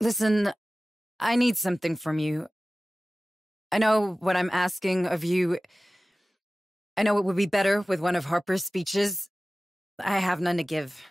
Listen, I need something from you. I know what I'm asking of you. I know it would be better with one of Harper's speeches. I have none to give.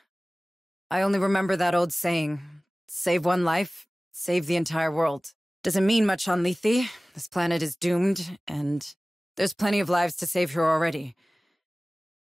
I only remember that old saying save one life, save the entire world. Doesn't mean much on Lethe. This planet is doomed, and there's plenty of lives to save here already.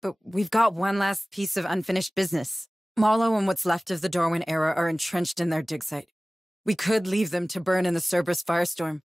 But we've got one last piece of unfinished business. Marlowe and what's left of the Darwin era are entrenched in their dig site. We could leave them to burn in the Cerberus firestorm.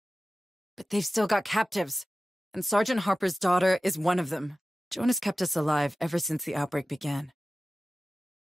But they've still got captives, and Sergeant Harper's daughter is one of them. Jonas kept us alive ever since the outbreak began.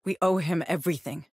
We owe him everything.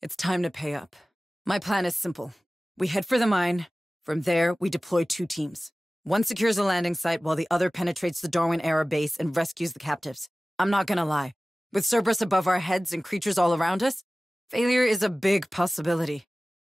It's time to pay up. My plan is simple. We head for the mine. From there, we deploy two teams. One secures the landing site while the other penetrates the Darwin era base and rescues the captives. I'm not gonna lie. With Cerberus above our heads and creatures all around us, failure is a big possibility.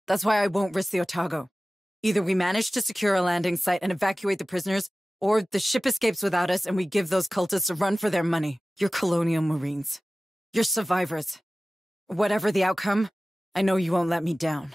That's why I won't risk the Otago. Either we manage to secure a landing site and evacuate the prisoners, or the ship escapes without us and we give those cultists a run for their money. You're colonial marines. You're survivors. Whatever the outcome, I know you won't let me down.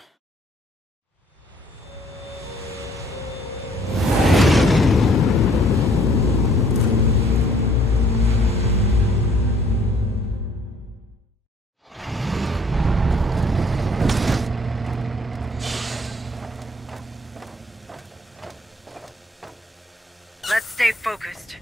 Focused.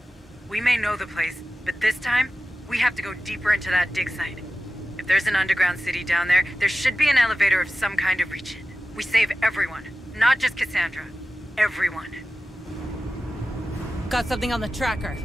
We may know the place, but this time, we have to go deeper into that dig site. If there's an underground city down there, there should be an elevator of some kind to reach it. We save everyone, not just Cassandra. Everyone. Got something on the tracker.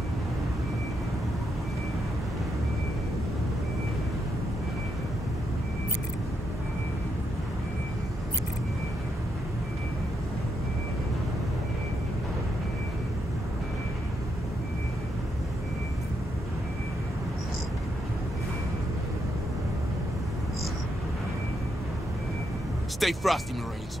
Stay frosty, Marines.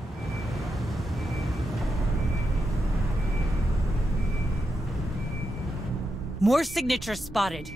More signatures spotted.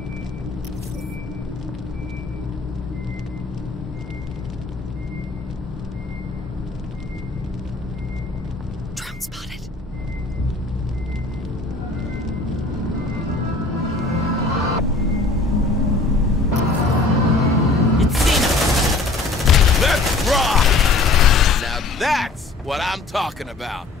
Talking about.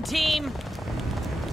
On, team!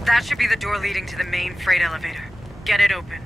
That should be the door leading to the main freight elevator. Get it open.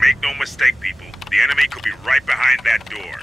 Make no mistake, people. The enemy could be right behind that door.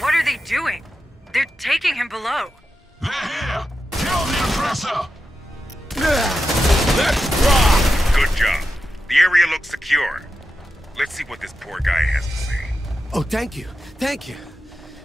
What are they doing? They're taking him below. They're here! Kill the oppressor! Let's rock! Good job. The area looks secure. Let's see what this poor guy has to say. Oh, thank you. Thank you.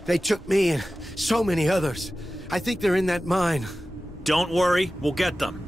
They took me and so many others. I think they're in that mine. Don't worry, we'll get them.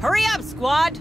Hurry up, squad!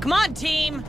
Come on, team!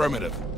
Affirmative.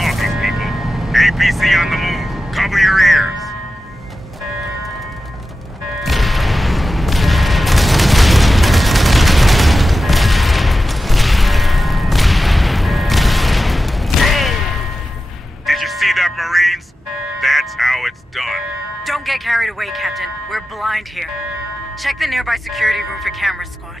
Nearby security room for camera squad.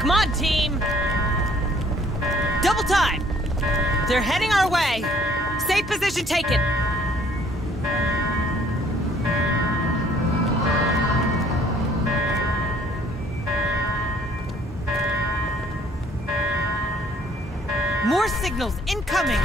Come on, team! Double time! They're heading our way! Safe position taken! More signals incoming!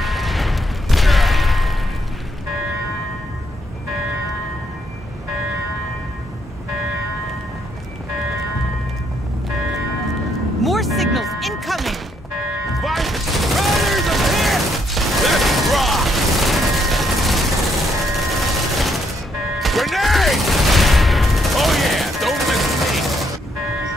More signals incoming!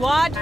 Squad!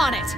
On it!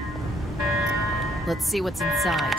Let's see what's inside.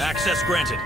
Access granted.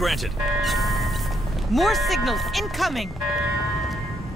Granted. More signals incoming!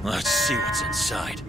Let's see what's inside.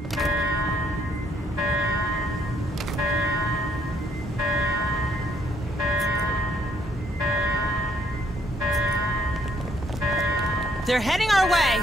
They're heading our way!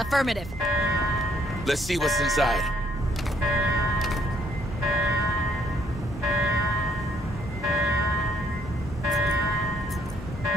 Affirmative. Let's see what's inside.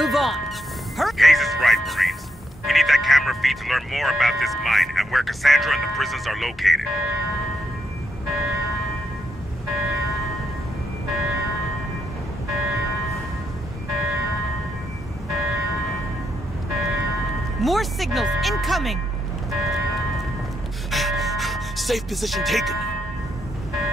Move on! Hurry! Hayes is right, Marines. We need that camera feed to learn more about this mine and where Cassandra and the prisons are located. More signals incoming! Safe position taken.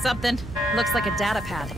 Something. Looks like a data pad.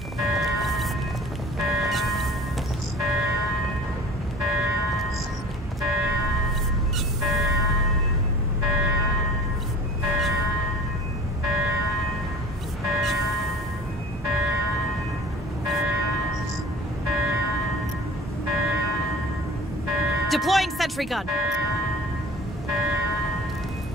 Deploying sentry gun.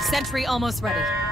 Sentry almost ready.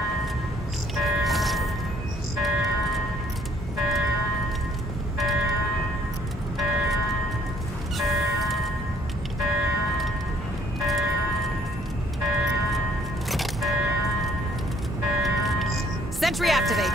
Sentry activated.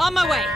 On my way.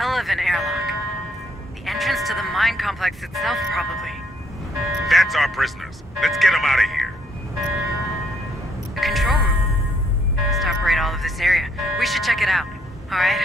Hell of an airlock. The entrance to the mine complex itself, probably. That's our prisoners. Let's get them out of here. The control room. Must operate all of this area. We should check it out. Alright?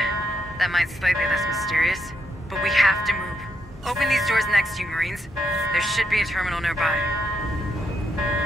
That mine's slightly less mysterious, but we have to move. Open these doors next to you, Marines. There should be a terminal nearby.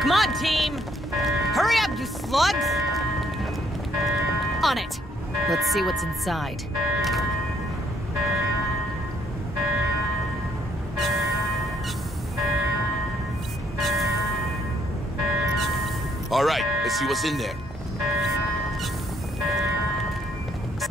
Come on, team! Hurry up, you slugs! On it. Let's see what's inside. All right, let's see what's in there.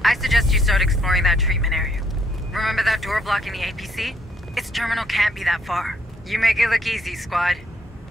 I suggest you start exploring that treatment area. Remember that door blocking the APC? Its terminal can't be that far. You make it look easy, squad.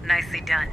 Nicely done.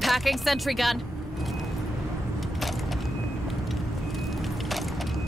Packing sentry gun.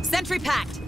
Sentry packed.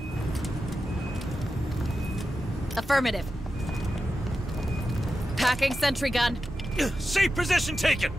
Affirmative. Packing sentry gun. Safe position taken.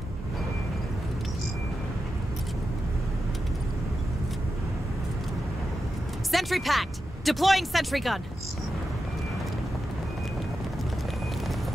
Sentry packed. Deploying sentry gun.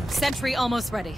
Sentry almost ready.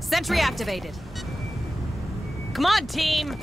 Sentry activated. Come on, team!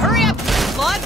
Hurry up, blood!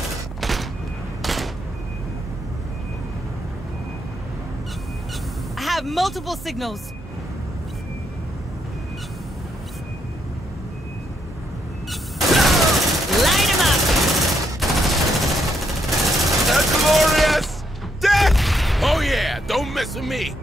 I have multiple signals. Light 'em up! That's glorious! Death! Oh Oh, yeah, don't mess with me.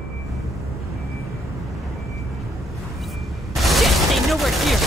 Shit, they know we're here.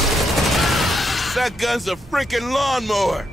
That gun's a freaking lawnmower.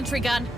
Sentry gun.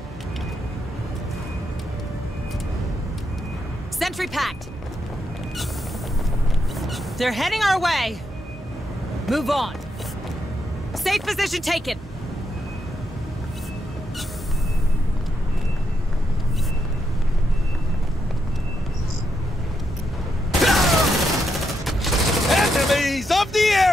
Sentry packed. They're heading our way. Move on. Safe position taken.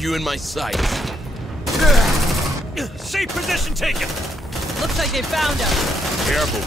You in my sights. Safe position taken. Looks like they found us. Careful.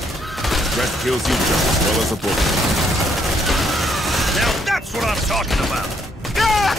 Rest kills you just as well as a bullet. Now that's what I'm talking about. Ah!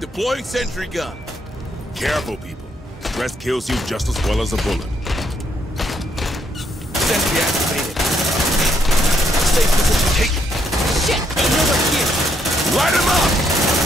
Deploying sentry gun. Careful, people. Rest kills you just as well as a bullet. Sentry activated. Safe position taken. Shit, they know we're here. Light 'em up!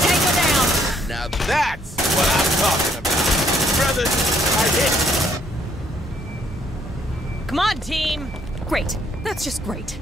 Tango down! Now that's what I'm talking about. Brothers, I hit. Come on, team! Great. That's just great.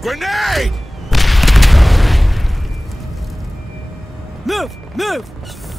Grenade! Move! Move!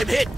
I'm hit.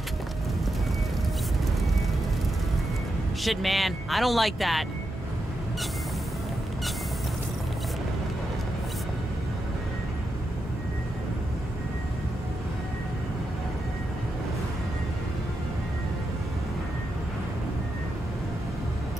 Shit, man. I don't like that.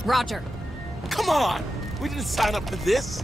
Roger. Come on! We didn't sign up for this.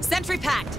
Sentry packed.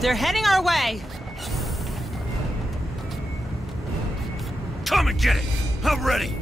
They're heading our way. Come and get it. I'm ready.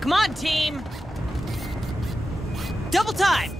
Come on, team! Double time!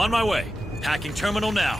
On my way. Hacking terminal now.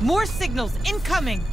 More signals incoming!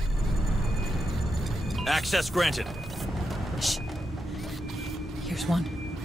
Access granted. Shh. Here's one.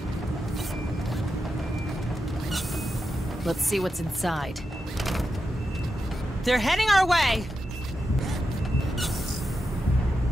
Let's see what's inside. They're heading our way!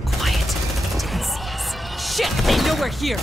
Quiet. Didn't see us. Shit! We're here!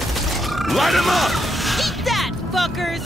Light him up! Eat that, fuckers!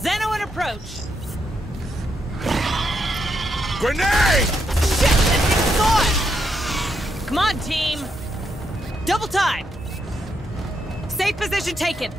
Xeno in approach! Grenade! Shit! That thing saw us! Come on, team! Double time! Safe position taken!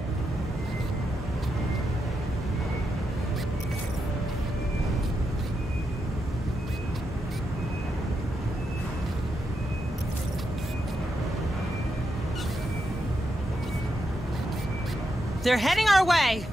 They're heading our way!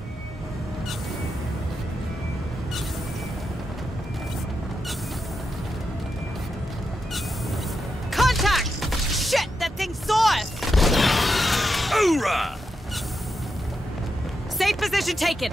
Contact! Shit! That thing saw us! Hoorah! Safe position taken!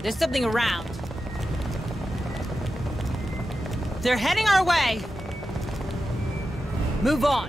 There's something around. They're heading our way! Move on!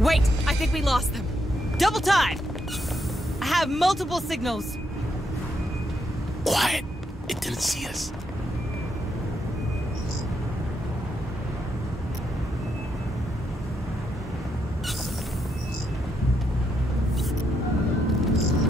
Wait! I think we lost them. Double time! I have multiple signals. Quiet. It didn't see us.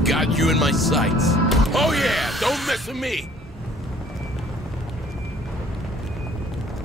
Got you in my sights. Oh yeah, don't mess with me.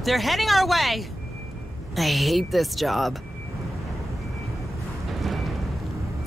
They're heading our way! I hate this job.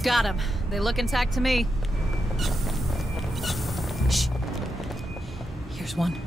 Got him. They look intact to me. Shh. Here's one.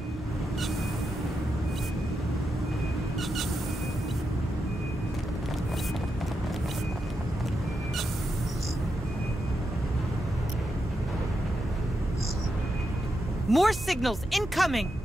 More signals incoming!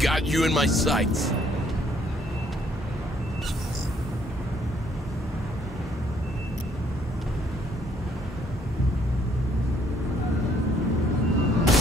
Got you in my sights.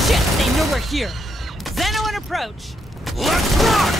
Shit, they know we're here! Xeno in approach! Let's rock!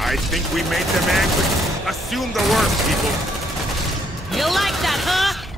I think we made them angry. Assume the worst, people. You like that, huh?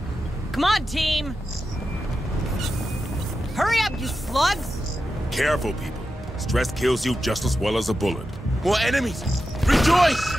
Come on, team! Hurry up, you slugs! Careful, people. Stress kills you just as well as a bullet. More enemies. Rejoice!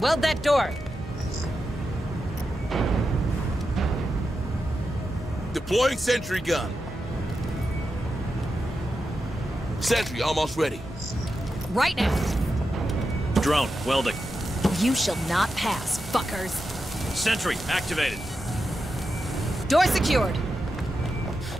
Weld that door! Deploying sentry gun. Sentry almost ready. Right now. Drone, welding. You shall not pass, fuckers. Sentry, activated. Door secured!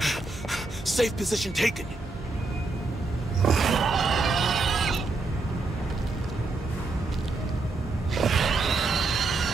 Safe position taken.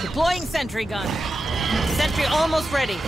Deploying sentry gun. Sentry almost ready.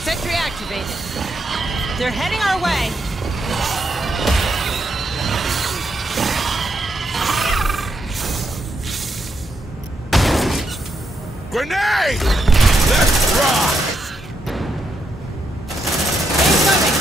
Sentry activated. They're heading our way. Grenade! Let's rock! Incoming!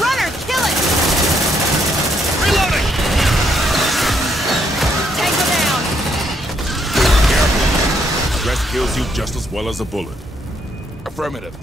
Runner, kill it! Reloading! Tango down! Stress kills you just as well as a bullet. Affirmative.